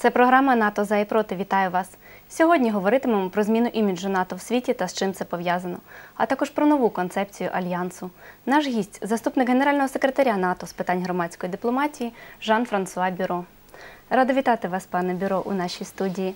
Це програма НАТО за і проти. Вітаю вас. Сьогодні говоритимемо про зміну іміджу НАТО в світі та з чим це пов'язано, а також про нову концепцію альянсу. Наш гість, заступник генерального секретаря НАТО з питань громадської дипломатії Жан-Франсуа Бюро. Рада вітати вас, пане Бюро, у нашій студії.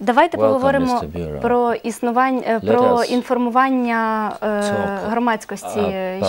Давайте поговоримо про існування е, про інформування е, громадськості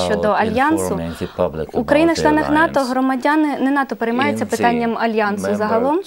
щодо альянсу. informing the public У about країнах-членах НАТО громадяни не НАТО переймаються питанням альянсу загалом.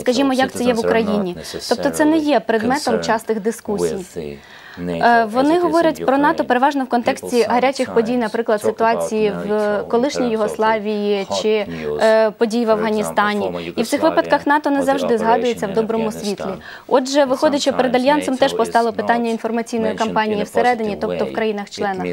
Скажімо, як це є в Україні. Тобто це не є предметом частих дискусій. Е, Вони говорять про НАТО переважно в контексті гарячих подій, наприклад, ситуації в колишній Югославії чи е, події в Афганістані. І в цих випадках НАТО не завжди згадується в доброму світлі. Отже, виходячи перед альянсом, теж постало питання інформаційної кампанії всередині, тобто в країнах-членах.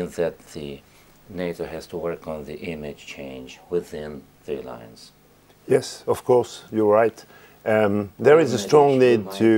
NATO has to work on the image change within the alliance. Yes, of course, you're right. Um, there is a strong need to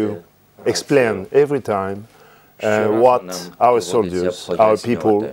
explain every time uh, what our soldiers, our people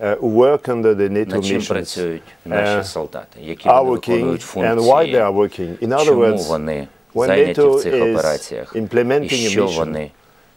uh, who work under the NATO Над чим missions. працюють uh, солдати, які вони and why they are working. In other чому words, вони when зайняті в NATO цих is операціях, і implementing a що mission, вони,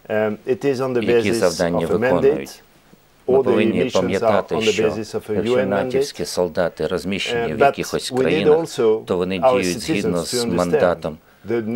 um, it is on the які basis завдання of a mandate. виконують. Ми повинні пам'ятати, що якщо натівські солдати розміщені Uh, в якихось країнах, то вони діють згідно з мандатом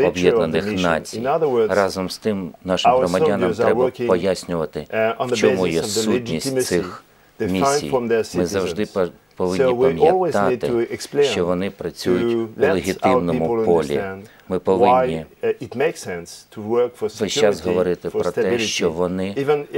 Об'єднаних. Націй. Разом з тим, нашим громадянам треба пояснювати, uh, в чому є сутність цих місій. Ми завжди повинні пам'ятати, що вони працюють у легітимному полі. Ми повинні uh, весь час говорити про те, що вони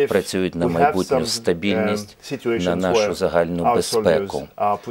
працюють на майбутню стабільність, um, на нашу загальну безпеку,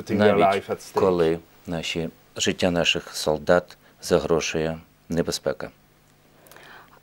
навіть коли наші життя наших солдат загрошує небезпека.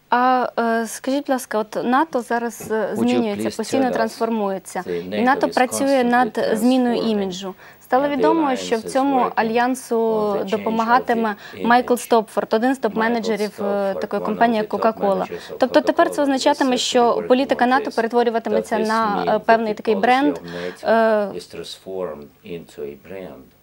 А е, скажіть, будь ласка, от НАТО зараз е, змінюється, постійно трансформується. І НАТО працює над зміною іміджу. Стало відомо, що в цьому альянсу допомагатиме Майкл. Стопфорд, один з топ-менеджерів е, такої компанії, Кока-Кола. Тобто тепер це означатиме, що політика НАТО перетворюватиметься на певний такий бренд.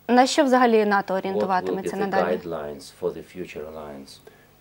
На що взагалі НАТО орієнтуватиметься надалі?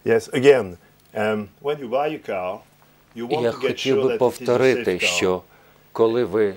Guidelines for the future alliance? Yes, again, um, when you buy a car, you І want я to get хотів sure би that it is a повторити, safe car. що коли ви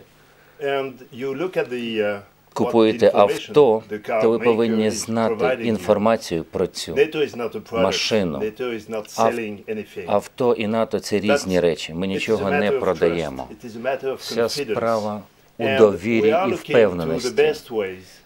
And you look at the, uh, купуєте information авто, the car то ви maker повинні is знати providing you. інформацію про цю NATO is not a product. машину. NATO is not Ав- selling anything. авто і НАТО це різні речі. Ми нічого не matter of продаємо. trust. It is a matter of Вся confidence. справа у довірі і впевненості.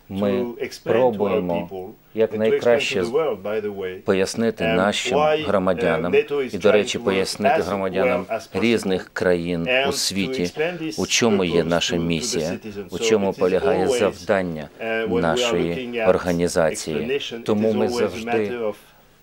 Ми пробуємо people, як and to найкраще explain to the world, by the way, пояснити нашим uh, громадянам і, до речі, пояснити громадянам різних країн у світі, у чому є наша місія, у чому полягає завдання uh, нашої організації. Тому ми завжди uh,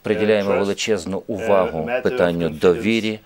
приділяємо величезну uh, увагу питанню довірі,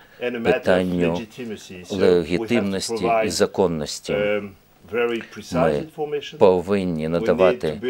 питанню легітимності і законності. Um, Ми повинні надавати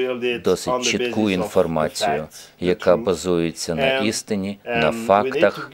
досить чітку інформацію, яка базується на істині, um, на фактах,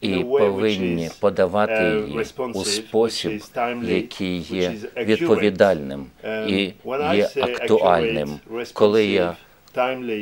і повинні подавати uh, її у спосіб, який є відповідальним Um, і є актуальним. Коли я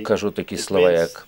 кажу такі слова, як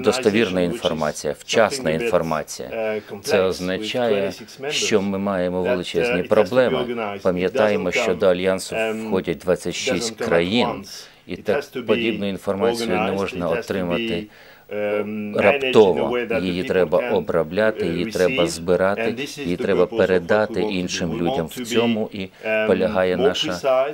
достовірна інформація, вчасна інформація. uh, Це означає, with 26 members, що ми маємо uh, величезні проблеми. Пам'ятаємо, що до альянсу um, входять 26 doesn't країн, і так подібну інформацію не можна отримати a раптово. Її треба обробляти, uh, її треба збирати, її треба передати іншим людям. В цьому і um, полягає наша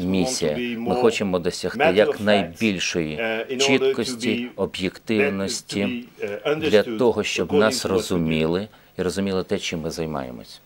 місія. Ми хочемо досягти якнайбільшої to чіткості, об'єктивності uh, для того, щоб нас розуміли і розуміли те, чим ми займаємось.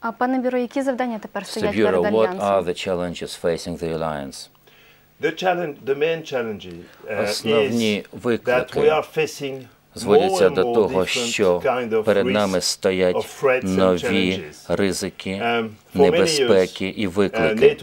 А пане бюро, які завдання тепер стоять перед what are альянсом? the challenges facing the alliance? The challenge, the main challenge uh, Основні is that виклики we are facing зводяться до того, що перед нами стоять нові ризики, Um, небезпеки і uh, виклики.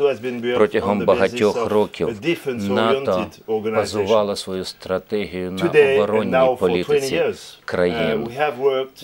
Протягом багатьох років НАТО базувало свою стратегію на оборонній for 20 політиці uh, країн.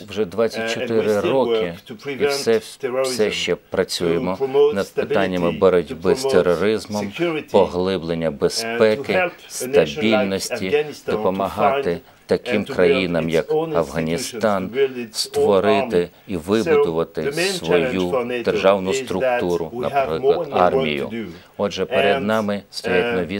Вже uh, and we 24 still роки і все, все ще працюємо над питаннями боротьби з тероризмом, поглиблення безпеки, стабільності, допомагати таким країнам, як Афганістан, створити і вибудувати свою державну структуру, наприклад, армію. Отже, перед нами стоять uh, нові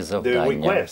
завдання.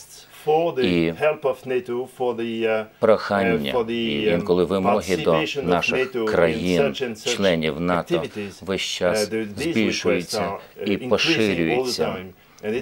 І uh, Прохання uh, і um, інколи вимоги до наших країн, членів НАТО, весь час uh, збільшуються uh, і поширюються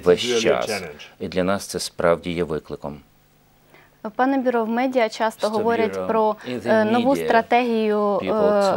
весь час. І для нас це справді є викликом. Пане бюро, в медіа часто говорять про е, нову media, стратегію е,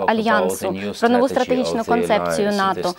альянсу, про нову стратегічну концепцію НАТО.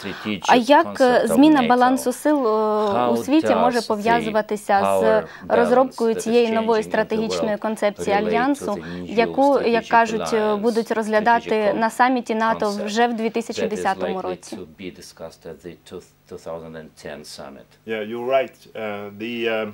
А як е, зміна NATO? балансу сил е, у світі може пов'язуватися з розробкою цієї нової стратегічної концепції альянсу, яку, як кажуть, е, будуть розглядати на саміті НАТО вже в that is 2010 likely році? to be discussed at the two- 2010 summit. Yeah, you're right. Uh, the, um,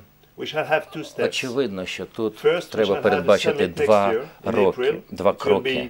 Очевидно, що тут треба передбачити два роки, два кроки.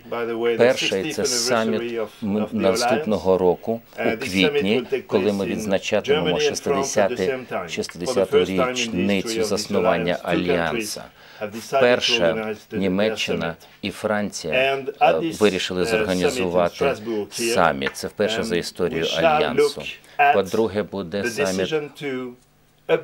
Перший 60th це саміт наступного року у Uh, квітні, коли ми відзначатимемо Germany and France at the 60 same time. For the 60-ту first time in the річницю заснування альянса. Вперше Німеччина і Франція е, вирішили uh, зорганізувати саміт. Це вперше um, за історію альянсу. look at По-друге, буде саміт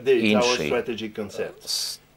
інший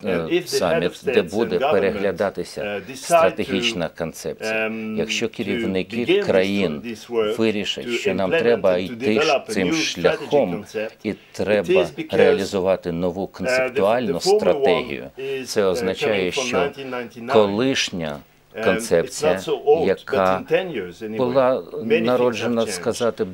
е, саміт, де буде переглядатися uh, стратегічна концепція. um, Якщо керівники країн вирішать, що нам треба йти цим шляхом, і треба реалізувати нову концептуальну стратегію, це uh, означає, що 1999. колишня Um, концепція, яка but in 10 years anyway, була народжена, сказати, are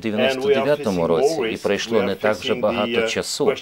99-му facing році, і пройшло не так вже багато uh, часу.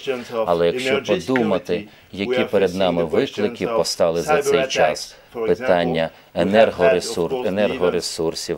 Але якщо подумати, які перед нами виклики постали за цей час, питання енергоресурсів,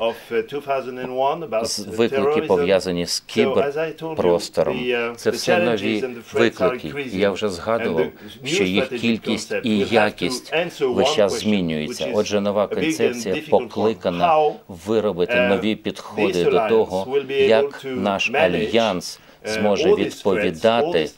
of, uh, 2001 about з- the виклики пов'язані з кіберпростором. uh, Це все нові виклики. І я вже згадував, що їх кількість і якість весь час змінюється. Отже, нова концепція покликана виробити uh, нові підходи до того, як наш альянс uh, зможе відповідати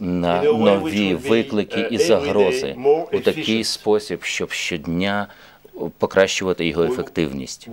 на нові виклики uh, і загрози у такий спосіб, щоб щодня покращувати його ефективність.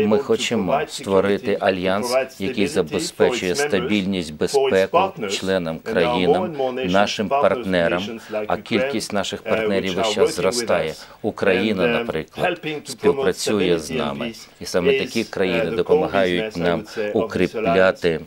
Ми хочемо створити альянс, який забезпечує стабільність, безпеку членам країнам, нашим партнерам. А кількість наших uh, партнерів весь час зростає. Україна, um, наприклад, співпрацює з нами, і саме такі країни uh, допомагають нам укріпляти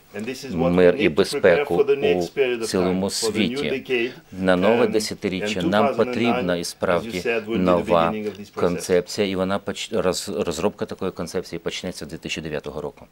мир і безпеку у цілому світі. На нове Um, десятиріччя нам 2009, потрібна і справді нова концепція, і вона поч... роз... розробка такої концепції почнеться з 2009 року.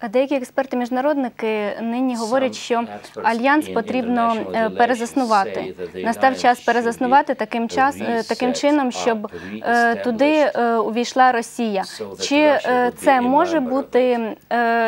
А Деякі експерти-міжнародники нині говорять, що альянс потрібно е, перезаснувати. Настав час перезаснувати таким час е, таким чином, щоб е, туди увійшла Росія. Чи це може бути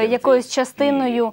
якоюсь частиною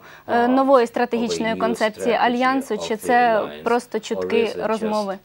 нової стратегічної концепції альянсу, чи це просто чутки розмови?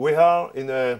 We are in a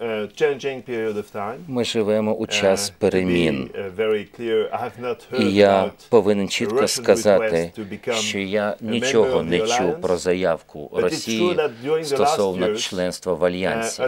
uh. Ми живемо у Uh, час перемін. uh, І я повинен чітко сказати, що я нічого не чув про заявку Росії стосовно членства в uh, альянсі.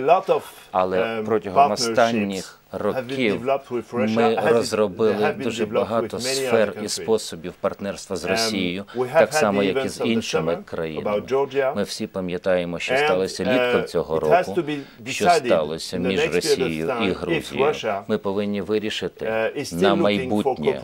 Але um, протягом останніх років ми розробили дуже багато сфер і способів партнерства з Um, Росією, так само як і з іншими країнами. Ми всі пам'ятаємо, що сталося uh, літком цього року, що сталося між Росією і Грузією. Ми повинні вирішити uh, на майбутнє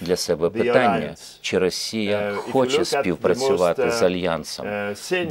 для себе питання, чи Росія Uh, хоче співпрацювати з альянсом.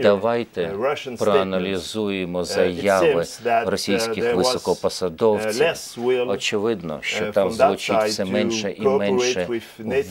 Давайте проаналізуємо заяви російських високопосадовців. Uh, Очевидно, що uh, там звучить все менше і менше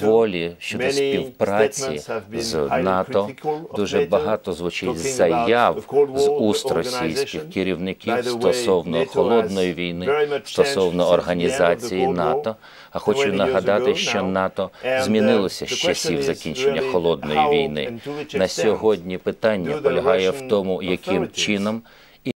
волі щодо співпраці з НАТО. Дуже багато звучить заяв з уст російських керівників стосовно холодної війни, стосовно організації. НАТО. А хочу 20 years нагадати, що. НАТО uh, змінилося з часів закінчення холодної війни. На сьогодні питання полягає в тому, яким чином